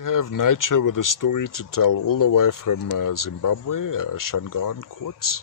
We have nature with a story to tell all the way from uh, Zimbabwe, uh, Shangaan quartz.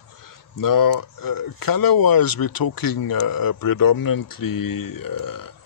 Now, uh, color-wise, we're talking uh, uh predominantly uh,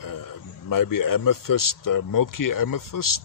uh, maybe amethyst, milky amethyst.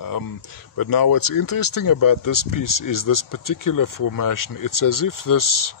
Um, but now what's interesting about this piece is this particular formation. It's as if this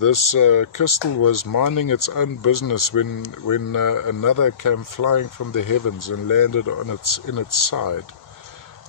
this uh, crystal was minding its own business when when uh, another came flying from the heavens and landed on its in its side.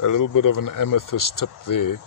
A little bit of an amethyst tip there,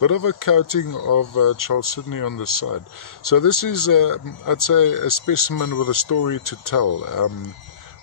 bit of a coating of uh, chalcedony on the side. So this is, I'd say, a specimen with a story to tell. Um,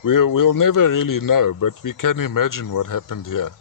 we'll, we'll never really know, but we can imagine what happened here.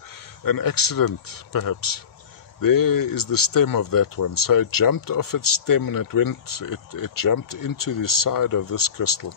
An accident, perhaps. There is the stem of that one. So it jumped off its stem and it went, it, it jumped into the side of this crystal.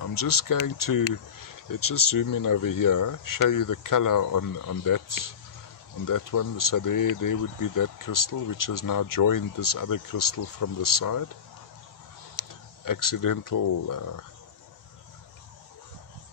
I'm just going to, let's just zoom in over here, show you the color on, on that on that one. So there, there would be that crystal which has now joined this other crystal from the side. Accidental, uh,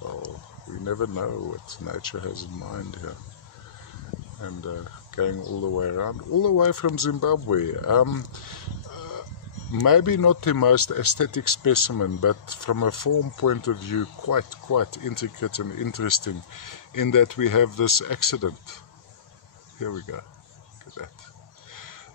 well, we never know what nature has in mind here. And uh, going all the way around, all the way from Zimbabwe. Um, uh, maybe not the most aesthetic specimen, but from a form point of view, quite, quite intricate and interesting in that we have this accident. Here we go. Look at that.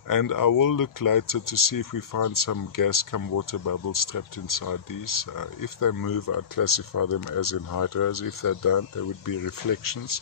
And I will look later to see if we find some gas come water bubbles trapped inside these. Uh, if they move, I'd classify them as enhydros. If they don't, they would be reflections.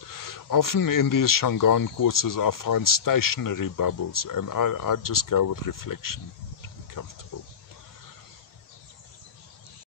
Often in these Shangaan quartzes, I find stationary bubbles, and I, I just go with reflection.